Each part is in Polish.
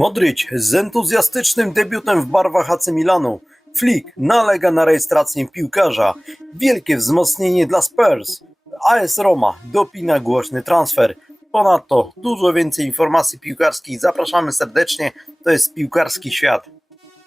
Modryć z entuzjastycznym debiutem w barwach AC Milanu. Flick nalega na rejestrację piłkarza. Wielkie wzmocnienie dla Spurs. AS Roma dopina głośny transfer. Ponadto dużo więcej informacji piłkarskich. Zapraszamy serdecznie. To jest piłkarski świat.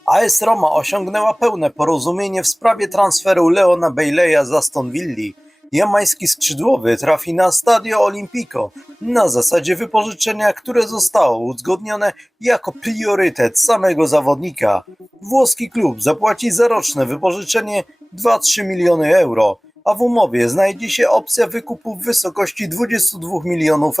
AS Roma osiągnęła pełne porozumienie w sprawie transferu Leona Baileya z Aston Villa. Jamański skrzydłowy trafi na Stadio Olimpico na zasadzie wypożyczenia, które zostało uzgodnione jako priorytet samego zawodnika. Włoski klub zapłaci za roczne wypożyczenie 2-3 miliony euro, a w umowie znajdzie się opcja wykupu w wysokości 22 milionów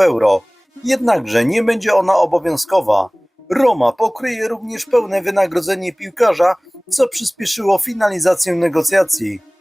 euro. Jednakże nie będzie ona obowiązkowa. Roma pokryje również pełne wynagrodzenie piłkarza, co przyspieszyło finalizację negocjacji.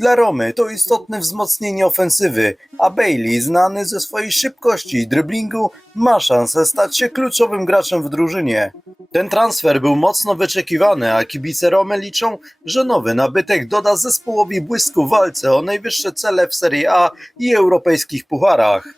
Dla Romy to istotne wzmocnienie ofensywy, a Bailey, znany ze swojej szybkości i driblingu, ma szansę stać się kluczowym graczem w drużynie. Ten transfer był mocno wyczekiwany, a kibice Romy liczą, że nowy nabytek doda zespołowi błysku w walce o najwyższe cele w Serie A i europejskich pucharach.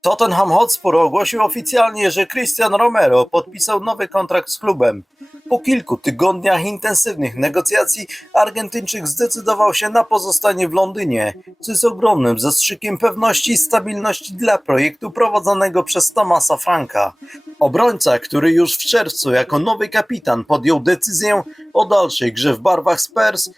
Tottenham Hotspur ogłosił oficjalnie, że Christian Romero podpisał nowy kontrakt z klubem. Po kilku tygodniach intensywnych negocjacji Argentyńczyk zdecydował się na pozostanie w Londynie, co jest ogromnym zastrzykiem pewności i stabilności dla projektu prowadzonego przez Tomasa Franka. Obrońca, który już w czerwcu jako nowy kapitan podjął decyzję o dalszej grze w barwach Spurs,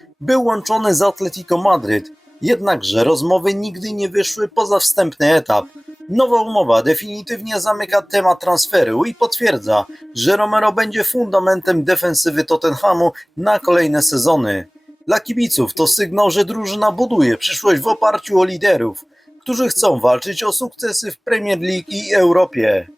był łączony z Atletico Madryt. Jednakże rozmowy nigdy nie wyszły poza wstępny etap. Nowa umowa definitywnie zamyka temat transferu i potwierdza, że Romero będzie fundamentem defensywy Tottenhamu na kolejne sezony. Dla kibiców to sygnał, że drużyna buduje przyszłość w oparciu o liderów, którzy chcą walczyć o sukcesy w Premier League i Europie.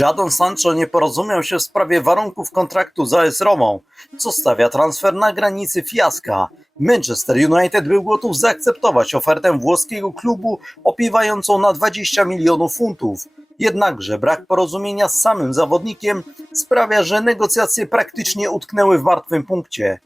Jadon Sancho nie porozumiał się w sprawie warunków kontraktu z AS Romą, co stawia transfer na granicy fiaska. Manchester United był gotów zaakceptować ofertę włoskiego klubu opiewającą na 20 milionów funtów. Jednakże brak porozumienia z samym zawodnikiem sprawia, że negocjacje praktycznie utknęły w martwym punkcie.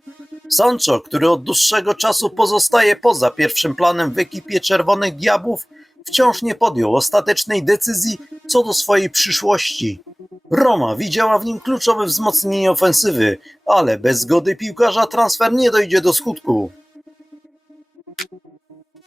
Sancho, który od dłuższego czasu pozostaje poza pierwszym planem w ekipie Czerwonych Diabłów, wciąż nie podjął ostatecznej decyzji co do swojej przyszłości. Roma widziała w nim kluczowe wzmocnienie ofensywy, ale bez zgody piłkarza transfer nie dojdzie do skutku.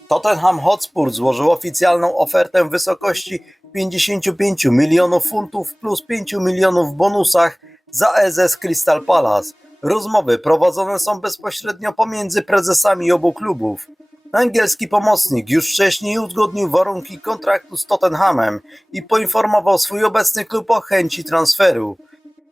Tottenham Hotspur złożył oficjalną ofertę w wysokości 55 milionów funtów plus 5 milionów w bonusach za EZS Crystal Palace. Rozmowy prowadzone są bezpośrednio pomiędzy prezesami obu klubów. Angielski pomocnik już wcześniej uzgodnił warunki kontraktu z Tottenhamem i poinformował swój obecny klub o chęci transferu.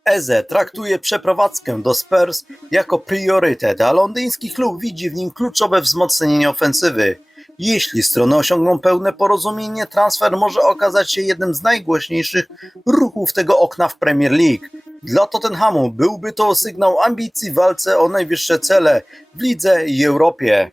Eze traktuje przeprowadzkę do Spurs jako priorytet, a londyński klub widzi w nim kluczowe wzmocnienie ofensywy. Jeśli strony osiągną pełne porozumienie, transfer może okazać się jednym z najgłośniejszych ruchów tego okna w Premier League. Dla Tottenhamu byłby to sygnał ambicji w walce o najwyższe cele w lidze i Europie.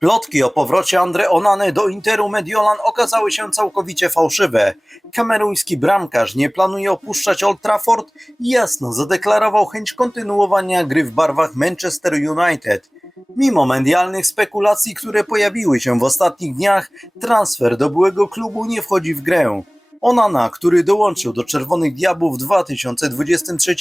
Plotki o powrocie Andre Onany do Interu Mediolan okazały się całkowicie fałszywe. Kameruński bramkarz nie planuje opuszczać Old Trafford i jasno zadeklarował chęć kontynuowania gry w barwach Manchester United. Mimo medialnych spekulacji, które pojawiły się w ostatnich dniach, transfer do byłego klubu nie wchodzi w grę. Onana, który dołączył do Czerwonych Diabłów w 2023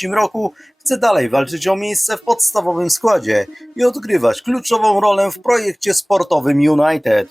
roku, chce dalej walczyć o miejsce w podstawowym składzie i odgrywać kluczową rolę w projekcie sportowym United.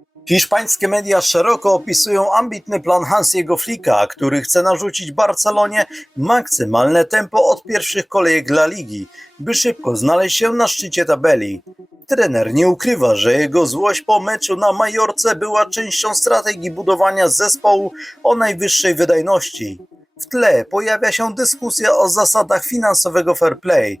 Hiszpańskie media szeroko opisują ambitny plan Hansiego Flicka, który chce narzucić Barcelonie maksymalne tempo od pierwszych kolejek La Ligi, by szybko znaleźć się na szczycie tabeli. Trener nie ukrywa, że jego złość po meczu na Majorce była częścią strategii budowania zespołu o najwyższej wydajności. W tle pojawia się dyskusja o zasadach finansowego fair play.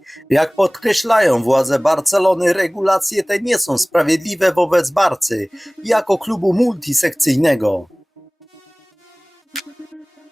Jak podkreślają władze Barcelony, regulacje te nie są sprawiedliwe wobec Barcy jako klubu multisekcyjnego.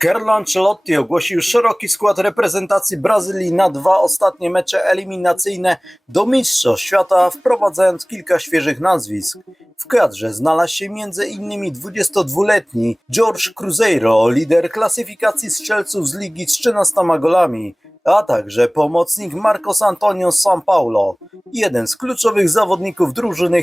Carlo Ancelotti ogłosił szeroki skład reprezentacji Brazylii na dwa ostatnie mecze eliminacyjne do Mistrzostw Świata, wprowadzając kilka świeżych nazwisk. W kadrze znalazł się m.in. 22-letni George Cruzeiro, lider klasyfikacji strzelców z ligi z 13 golami, a także pomocnik Marcos Antonio z São Paulo, jeden z kluczowych zawodników drużyny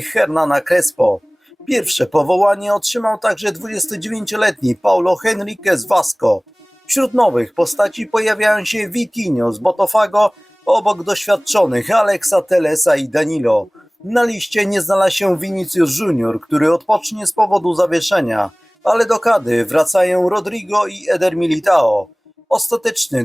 Hernana Crespo. Pierwsze powołanie otrzymał także 29-letni Paulo Henriquez Vasco. Wśród nowych postaci pojawiają się Vitinho z Botafogo obok doświadczonych Alexa Telesa i Danilo. Na liście nie znalazł się Vinicius Junior, który odpocznie z powodu zawieszenia, ale do kady wracają Rodrigo i Eder Militao. Ostateczny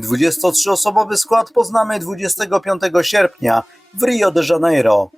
23-osobowy skład poznamy 25 sierpnia w Rio de Janeiro.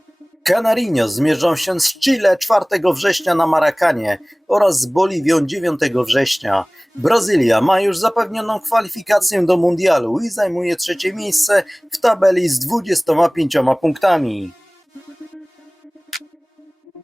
Canarinho zmierzą się z Chile 4 września na Marakanie oraz z Boliwią 9 września. Brazylia ma już zapewnioną kwalifikację do mundialu i zajmuje trzecie miejsce w tabeli z 25 punktami.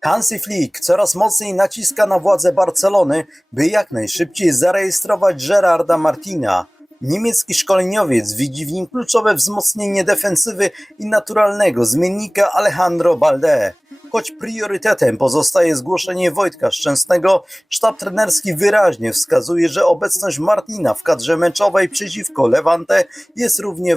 Hansi Flick coraz mocniej naciska na władze Barcelony, by jak najszybciej zarejestrować Gerarda Martina. Niemiecki szkoleniowiec widzi w nim kluczowe wzmocnienie defensywy i naturalnego zmiennika Alejandro Balde. Choć priorytetem pozostaje zgłoszenie Wojtka Szczęsnego, sztab trenerski wyraźnie wskazuje, że obecność Martina w kadrze meczowej przeciwko Levante jest równie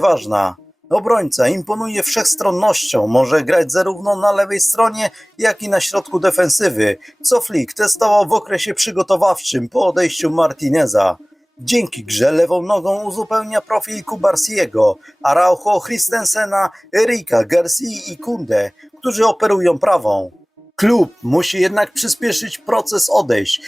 ważna. Obrońca imponuje wszechstronnością, może grać zarówno na lewej stronie, jak i na środku defensywy, co Flick testował w okresie przygotowawczym po odejściu Martineza. Dzięki grze lewą nogą uzupełnia profil Kubarsiego, Araujo, Christensena, Erika, Garcia i Kunde, którzy operują prawą. Klub musi jednak przyspieszyć proces odejść,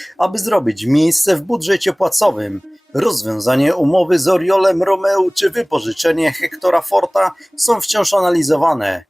aby zrobić miejsce w budżecie płacowym. Rozwiązanie umowy z Oriolem Romeu czy wypożyczenie Hectora Forta są wciąż analizowane.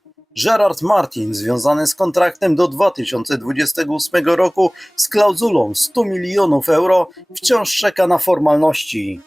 Gerard Martin, związany z kontraktem do 2028 roku z klauzulą 100 milionów euro, wciąż czeka na formalności.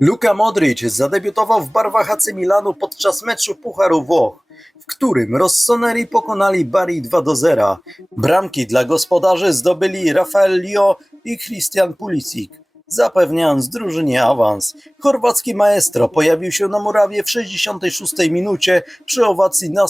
Luka Modric zadebiutował w barwach AC Milanu podczas meczu Pucharu Włoch, w którym Rossoneri pokonali Bari 2 do 0. Bramki dla gospodarzy zdobyli Rafael Lio i Christian Pulisic, zapewniając drużynie awans. Chorwacki maestro pojawił się na murawie w 66 minucie przy owacji na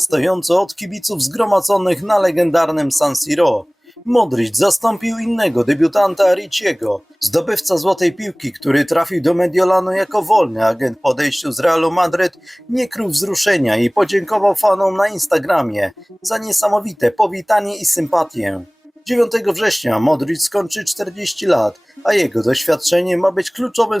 od kibiców zgromadzonych na legendarnym San Siro. Modric zastąpił innego debiutanta Ricciego, zdobywca złotej piłki, który trafił do Mediolanu jako wolny agent po odejściu z Realu Madryt, nie krył wzruszenia i podziękował fanom na Instagramie za niesamowite powitanie i sympatię. 9 września Modric skończy 40 lat, a jego doświadczenie ma być kluczowym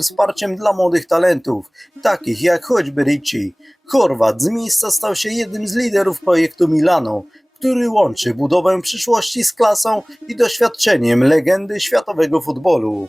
wsparciem dla młodych talentów, takich jak choćby Ricci. Chorwat z miejsca stał się jednym z liderów projektu Milanu, który łączy budowę przyszłości z klasą i doświadczeniem legendy światowego futbolu.